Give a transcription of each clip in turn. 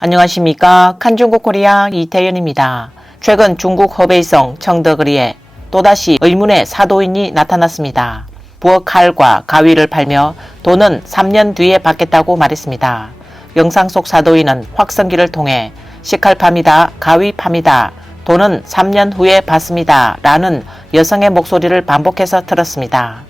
안녕하십니까. 칸중국 코리아 이태연입니다. 최근 중국 허베이성 청더거리에 또다시 의문의 사도인이 나타났습니다. 부엌 칼과 가위를 팔며 돈은 3년 뒤에 받겠다고 말했습니다. 영상 속 사도인은 확성기를 통해 시칼팝니다. 가위팝니다. 돈은 3년 후에 받습니다. 라는 여성의 목소리를 반복해서 들었습니다.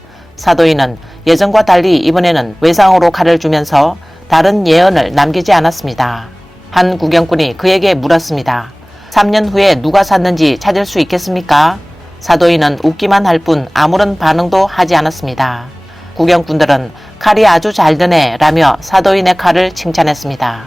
사도인은 예전과 달리 이번에는 외상으로 칼을 주면서 다른 예언을 남기지 않았습니다. 한 구경꾼이 그에게 물었습니다. 3년 후에 누가 샀는지 찾을 수 있겠습니까? 사도인은 웃기만 할 뿐 아무런 반응도 하지 않았습니다. 구경꾼들은 칼이 아주 잘 드네 라며 사도인의 칼을 칭찬했습니다.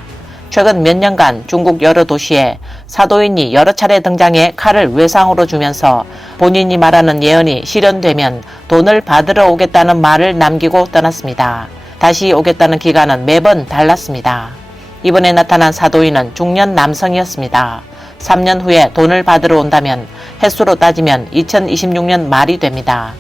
최근 몇 년간 중국 여러 도시에 사도인이 여러 차례 등장해 칼을 외상으로 주면서 본인이 말하는 예언이 실현되면 돈을 받으러 오겠다는 말을 남기고 떠났습니다. 다시 오겠다는 기간은 매번 달랐습니다. 이번에 나타난 사도인은 중년 남성이었습니다. 3년 후에 돈을 받으러 온다면 횟수로 따지면 2026년 말이 됩니다.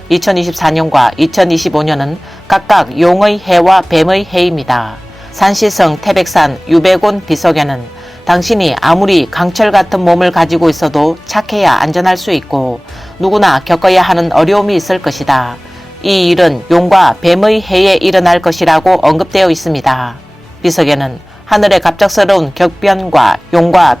2024년과 2025년은 각각 용의 해와 뱀의 해입니다. 산시성 태백산 유백온 비석에는 당신이 아무리 강철 같은 몸을 가지고 있어도 착해야 안전할 수 있고 누구나 겪어야 하는 어려움이 있을 것이다. 이 일은 용과 뱀의 해에 일어날 것이라고 언급되어 있습니다. 비석에는 하늘의 갑작스러운 격변과 용과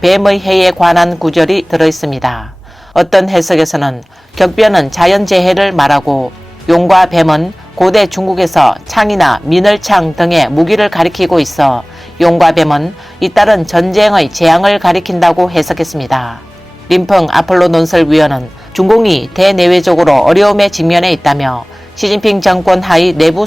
뱀의 해에 관한 구절이 들어 있습니다. 어떤 해석에서는 격변은 자연재해를 말하고 용과 뱀은 고대 중국에서 창이나 민을창 등의 무기를 가리키고 있어 용과 뱀은 잇따른 전쟁의 재앙을 가리킨다고 해석했습니다. 림펑 아폴로 논설위원은 중공이 대내외적으로 어려움에 직면해 있다며 시진핑 정권 하의 내부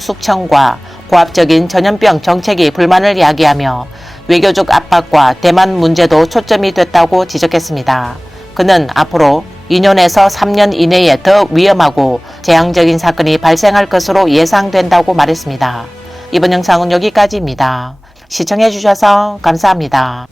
숙청과 고압적인 전염병 정책이 불만을 야기하며 외교적 압박과 대만 문제도 초점이 됐다고 지적했습니다. 그는 앞으로 2년에서 3년 이내에 더 위험하고 재앙적인 사건이 발생할 것으로 예상된다고 말했습니다. 이번 영상은 여기까지입니다. 시청해주셔서 감사합니다.